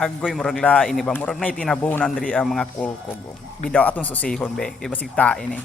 agoy murag lain ni ba murag na itinabunan diri ang mga kulkog. Bidaw atong susihon be. Kay basig tain eh.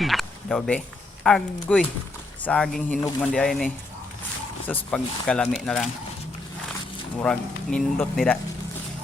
Daw be. Agoy. Saging hinog man di ay ni. Sus pagkalami na lang. Murag nindot nila.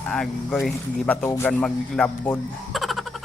Agoy gibatugan maglabod.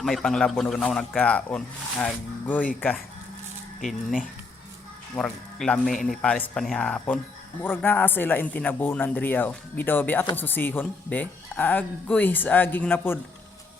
May panglabod og na nagkaon. Agoy ka. Kini. Murag lami ni pares pa ni hapon murag naa sila in tinabunan diriya oh. bidaw be atong susihon be. Agoy saging na pod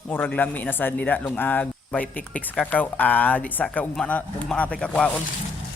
murag lami na sad nila lung ag bay pikpik sa kakaw. Ah di sa ka ugma na ugma na tay kakwaon.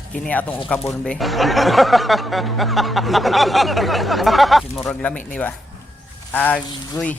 Kini atong ukabon be. Murag lami ni ba? Agoy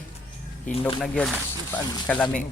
hinog na gyud pagkalami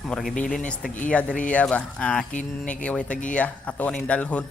murag ibilin is tag-iya diriya ba ah kini kay way tag-iya. Ato ning dalhon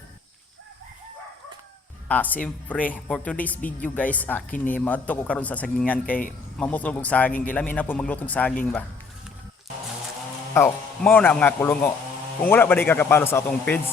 Ah, siyempre, for today's video guys, ah, kini madto ko karon sa sagingan kay mamutol og saging kay lami na po maglutog saging ba. Aw, mao na mga kulungo. Kung wala ba di kakapalo sa atong page,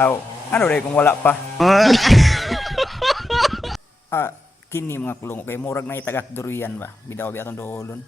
aw, ano rin kung wala pa. ah, kini mga kulungo kay murag na itagak durian ba. Bidaw bi atong doholon.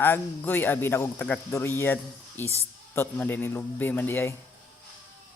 Agoy abi na kog tagak durian, istot man din ni lubi man di ay.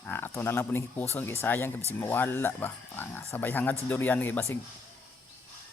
Ah, ato na lang po ni hipuson kay sayang kay basig mawala ba. Ah, nga, sabay hangad si durian kay basig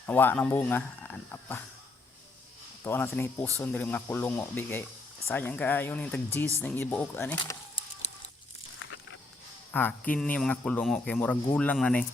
awa ng bunga. Ano pa. Ato na sini hipuson diri mga kulungo bi kay sayang kaayo ning tag G's ning ibuok ani. Ah, kini mga kulungo kay murag gulang na ni.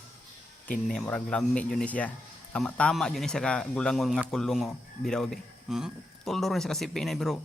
Kini murag lami yun ni siya. Tama tama yun ni siya ka gulangon mga kulungo bidaw bi. Hmm? Tuldor ni siya kasi pinay bro.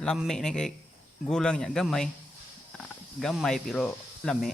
Lami ni kay gulang niya gamay Ah, gamay pero lami.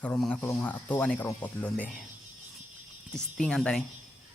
Karon mga kulong nga ato ani karon potlon be. Tistingan tani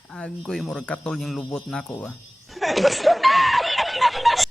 agoy murag katol yung lubot nako ba.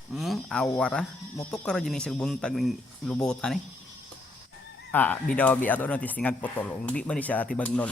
Hmm awara mutok ka ra jini sa buntag ning lubot ani. Ah bidaw bi ato no tistingag potol. Di ba ni siya tibagnol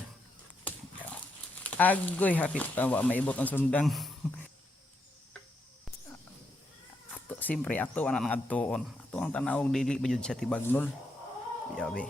agoy hapit pa wa maibot ang sundang ato siyempre ato ana nang adtuon ato ang tanawog dili ba jud siya tibagnol yabi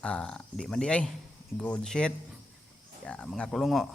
ah di man di ay. Good shit. Ya mga kulungo.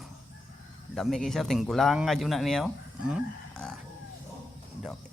Dami kay sa ting kulanga jud na niya oh. hmm? ah.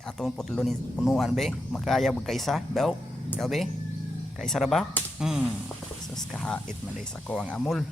Ato putlo ni punuan be. Makaya bag kaisa daw daw be. Kaisa ra ba? Hmm. Sus kahait man sa ko ang amol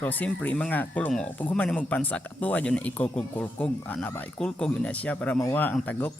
pero siyempre, mga kulungo, pag human magpansak, ato yun na ikulkog-kulkog. Ana ba, ikulkog yun na siya para mawa ang tagok.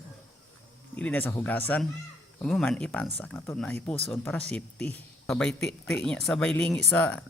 Dili na sa hugasan. Pag human, ipansak na to na hipuson para safety. Sabay ti, ti niya, sabay lingi sa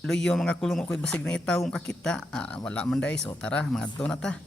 luyo mga kulungo ko'y basig na itawong kakita. Ah, wala man day, so tara, mga to na ta.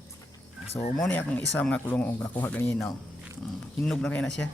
So, mo niya kung isa mga kulungo kung nakuha ganyan oh. Hmm, hinog na kaya na siya.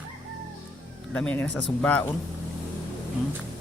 Dami na sa sugbaon. Hmm.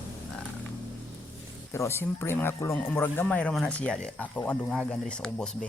Pero siyempre mga kulong umurag gamay raman na siya. Ako ang dungagan diri sa ubos be.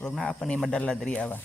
Murag na pa ni madala diri aba.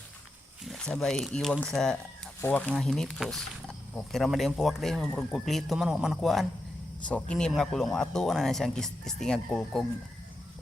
Sabay iwag sa puwak nga hinipos. Okay raman din puwak din murag kumpleto man wa man. So kini mga kulong ato na na siyang kis- kistingag kulkog.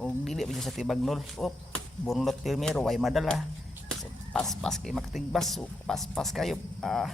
O dili ba siya sa tibagnol. Op, bunlot pirmero way madala. So, pas-pas kay makatigbas. So, pas-pas kayo. Ah,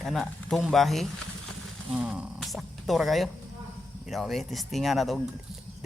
kana tumbahi. Hmm, sakto ra kayo. Grabe, testingan na to.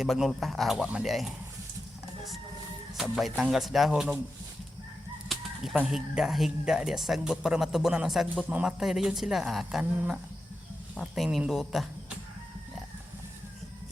Tibagnol pa. Awa man di ay. Sabay tanggal sa dahon og ipang higda higda dia sagbot para matubunan ang sagbot. Mamatay dayon sila. Akan na patay nindota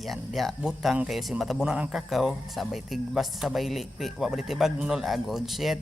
yan dia butang. Kayo si matabunan ang kakao. Sabay tigbas sabay lipi wa ba tibagnol agod shit.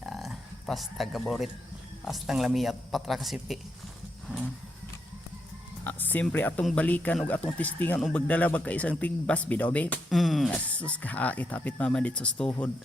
Ah, pasta gaborit. Pastang lami at patra kasipi hmm. Ah, Siyempre atong balikan ug atong testingan ug bagdala bag ka isang tigbas bidaw be. Mm, asus ka itapit mama dit sa tuhod.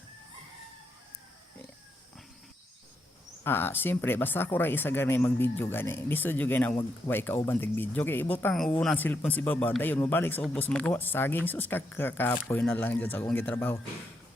Ah, siyempre basta ko ra isa gani mag-video gani. Listo jud gani wag way kauban tig video kay ibutang unang cellphone si baba dayon mabalik sa ubos magawa saging sus ka kakapoy na lang jud sa akong gitrabaho.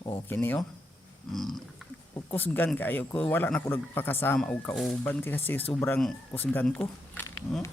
O kini oh. Mm. kusgan kayo wala na ko nagpakasama og kauban kasi sobrang kusgan ko. Mm.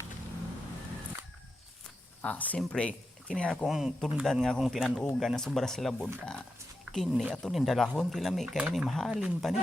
Ah, siyempre, kini akong tundan nga akong tinanugan na sobra sa labod. Ah, kini ato nin dalahon tilami kay ni mahalin pa ni.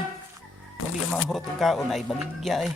Kung di mga hurot ang kaon ay baligya eh.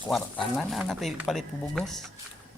Kwarta na na natay palit bugas.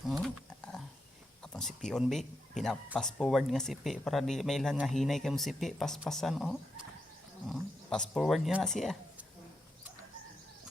Hmm? Ah, atong si Pion B, pinapas forward nga sipi para di mailan nga hinay kay mo sipi paspasan oh. Mm, Pass forward niya na siya.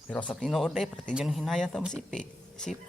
Pero sa tinuod ay pati yun hinaya ta mo sipi. Sip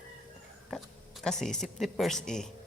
ka, kasi safety first eh.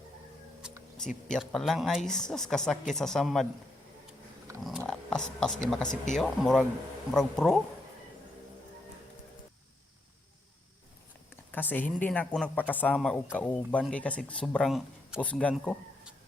Sipiat pa lang ay sus kasakit sa samad. Ah, pas pas kay makasipi oh, murag murag pro. kasi hindi na ako nagpakasama og kauban kay kasi sobrang kusgan ko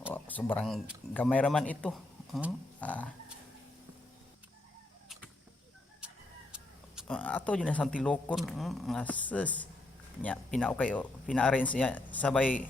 o, sobrang gamay raman ito hmm? ah. Ah, ato yun na santilokon hmm? asus nya pinao kayo pina-arrange niya sabay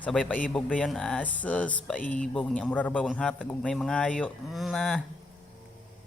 sabay paibog na yan asus paibog niya. Mura ra ba ang hatag og may mangayo na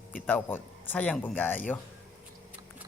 bitaw po sayang pong gayo.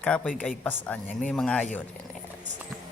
Kapoy kay pasan niya may mangayo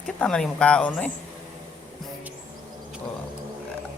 kita na ni mo kaon eh. Oh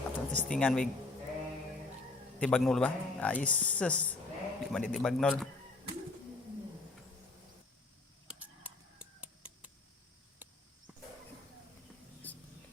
atong testingan may tibagnol ba? Ayos sus. Di man di tibagnol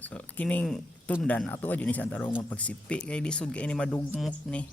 so kining tundan. Ato adyo ni Santa Rongon pagsipi. Kay lisod kay ni madugmok ni.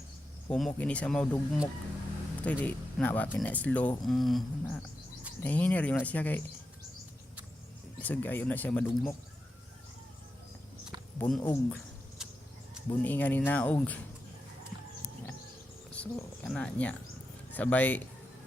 Humok ini sa madugmok. Ito di na ba pina slow mm, na dahiner yun na siya kay lisod kayo na siya madugmok. Bunog. Buningan ni naog. So kana niya. Sabay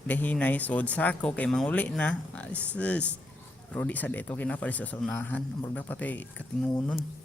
dehinay sod sako kay manguli na. Asus pero di sa deto kinapali sa sunahan. Amog dapat ay katingunon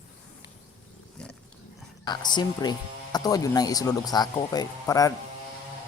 ah, siyempre. Ato yun nang isulod og sako kay para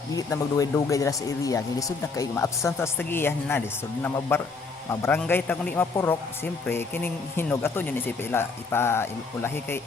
dili na magduway-dugay dira sa area. Kay lisod na kay ma-absent sa tagiyan na lisod na mabar mabarangay ta kundi mapurok. Siyempre kining hinog ato yun isip ila ipa ulahi kay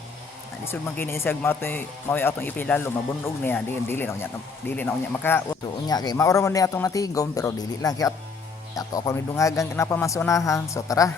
ah, lisod man kini isag matoy mao atong ipilalo mabunog niya dili dili na unya dili na unya maka to unya kay maura man ni atong natigom pero dili lang kay at- ato pa midungagan kana pa masunahan so tara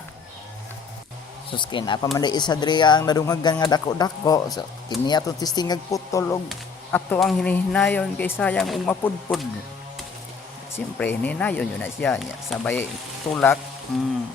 Suskin, apa man isa diri ang nadungagan nga dako-dako. So, kini ato testingag putol og ato ang hinihinayon kay sayang ug mapudpud. Siyempre, hinihinayon yun na siya. Nya, Sabay tulak. Mm,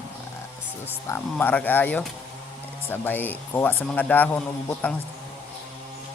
sus, tama ra kaayo. Sabay kuha sa mga dahon ug butang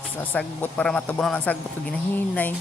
sa sagbot para matubunan ang sagbot ug ginahinay.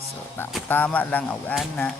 So, ta- tama lang og ana.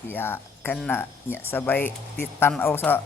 ya kana nya sabay titanaw sa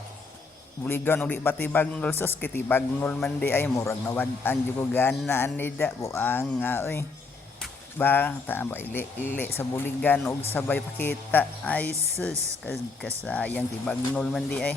buligan ug di batibag nol sus kitibag nol man di ay murag nawad-an jud ko gana ani da buang nga oy ba ta ba ili ili sa buligan ug sabay pakita ay sus kas kasayang tibag nol man di ay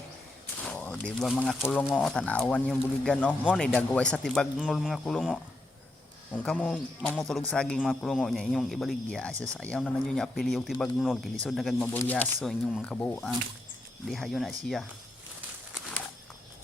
oh di ba mga kulungo tanawan yung buligan oh. Mo ni dagway sa tibag nol mga kulungo kung kamo mamutulog saging mga kulungo niya inyong ibaligya ay sasayaw na nanyo niya apili og tibag nol kilisod na kag mabulyaso inyong mga kabuang. Dihayo na siya.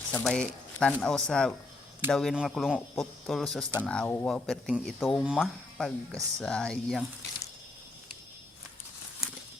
Sabay tanaw sa dawin mga kulungo putol sus tanawa perting itoma pagkasayang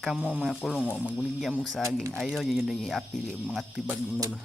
kamo mga kulungo maguligya mong saging ayaw yun yung iapili og mga tibag nol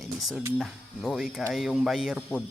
ay lisod na. Loy kayong buyer food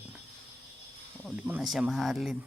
o di mo na siya mahalin.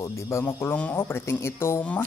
O di ba makulong o preting ito ma.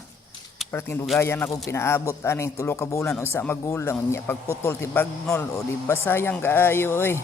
Preting dugayan ako pinaabot ani tulo ka bulan usa magulang nya pagputol ti bagnol o di ba sayang kaayo eh.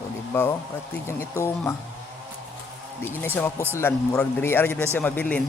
O di ba o preti jang ito ma. Di ina siya mapuslan murag diri ara jud siya mabilin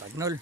bagnol.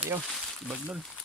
Ayo bagnol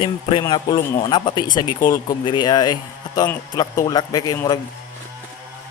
Siyempre mga kulungo, napati isa gikulkog diri ah, eh. Ato ang tulak-tulak ba kay murag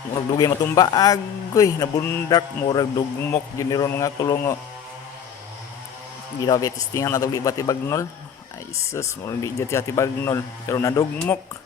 murag dugay matumba agoy nabundak murag dugmok yun ron mga kulungo. Ginawa testingan na di bati bagnol. Ay sus, murag di jati hati bagnol. Pero nadugmok.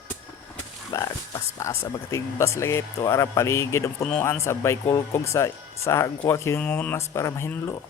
Bag paspasa bagatigbas lagi ito ara paligid ang punuan sabay kulkog sa sa hagwa hingunas para mahinlo.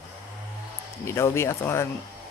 Bidaw bi ato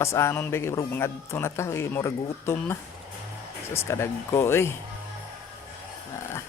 pasanon ba kay bro mga adto na ta eh, murag gutom na. Sus kadagko eh. Ah,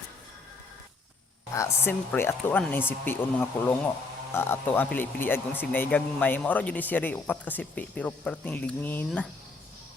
ah siyempre atuan ni si Pion mga kulongo. Ah, ato ang pili-pilian kung signay gagmay mo jud siya ri upat ka si Pi pero perting lignin na.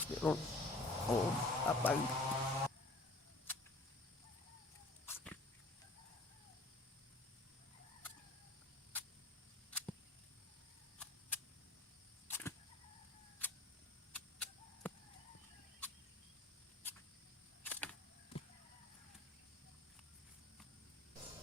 Pero oh, apag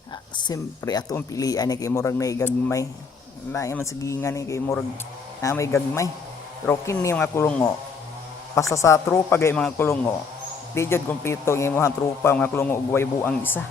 Ah, Siyempre, ato ang pilian ni kay Murag na gagmay. Na man sagingan ni kay Murag na may gagmay. Pero kini mga kulungo, pasa sa tropa gay mga kulungo, di jud kumpleto ng mga tropa mga kulungo ug buang isa.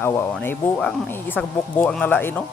Awa o, na buang, may isa ka buang na lain no.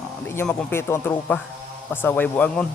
Ah, di nyo makumpleto ang tropa, pasa way buangon.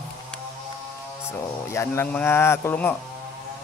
So, yan lang mga kulungo.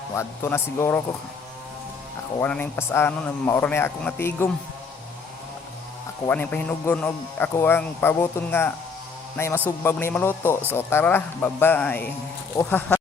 Wadto na siguro ko. Ako na ning pasano na maoro na akong natigom. Ako ang pahinugon og ako ang pabuton nga na masugbag na maluto. So tara, bye-bye. Oh,